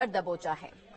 दबोचा है।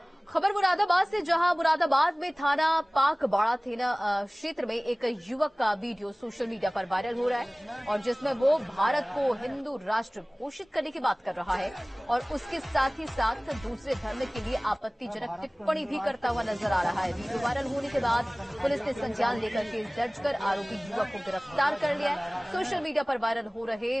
खबर मुरादाबाद से, जहाँ मुरादाबाद में थाना पाक बाड़ा थेना क्षेत्र में एक युवक का वीडियो सोशल मीडिया पर वायरल हो रहा है और जिसमें वो भारत को हिंदू राष्ट्र घोषित करने की बात कर रहा है और उसके साथ ही साथ दूसरे धर्म के लिए आपत्तिजनक टिप्पणी भी करता हुआ नज़र आ रहा है। वीडियो वायरल होने के बाद पुलिस ने संज्ञान लेकर केस दर्ज कर आरोपी युवक को गिरफ़्तार कर लिया है। सोशल मीडिया पर वायरल हो रहे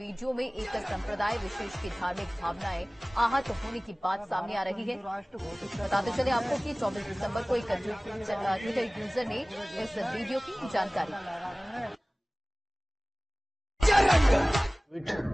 वीडियो में एक संप्रदाय विशेष की धार्मिक भावनाएँ आहत होने की बात सामने आ रही है। बताते चले आपको कि 24 दिसंबर को एक ट्विटर यूज़र ने इस वीडियो की जानकारी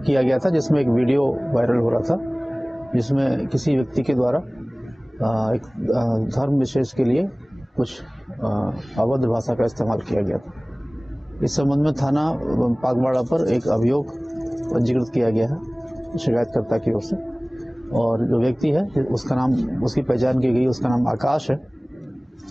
किया गया था, जिसमें एक वीडियो वायरल हो रहा था, जिसमें किसी व्यक्ति के द्वारा एक धर्म विशेष के लिए कुछ अवध भाषा का इस्तेमाल किया गया था। इस संबंध में थाना पागवाड़ा पर एक अभियोग पंजीकृत किया गया है, शिकायतकर्ता की ओर से। और जो व्यक्ति है उसका नाम उसकी पहचान की गई उसका नाम आकाश है।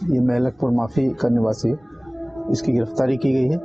ये मेलकपुर माफ़ी का निवासी है। इसकी गिरफ्तारी की गई है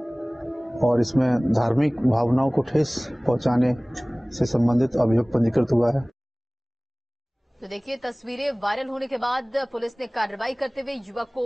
और इसमें धार्मिक भावनाओं को ठेस पहुँचाने से संबंधित अभियोग पंजीकृत हुआ है। तो देखिए तस्वीरें वायरल होने के बाद पुलिस ने कार्रवाई करते हुए युवक को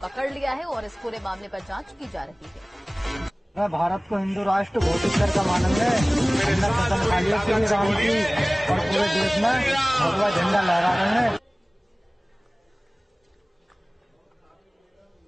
पकड़ लिया है और इस पूरे मामले पर जाँच की जा रही है। मैं भारत को हिंदू राष्ट्र घोषित कर का मानेंगे है। श्री राम की और पूरे देश में भगवा झंडा लहरा रहे हैं।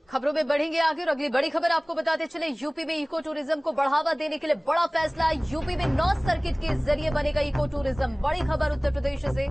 खबरों में बढ़ेंगे आगे और अगली बड़ी खबर आपको बताते चले। यूपी में इको टूरिज़्म को बढ़ावा देने के लिए बड़ा फैसला। यूपी में नौ सर्किट के ज़रिए बनेगा इको टूरिज़्म। बड़ी खबर उत्तर प्रदेश से।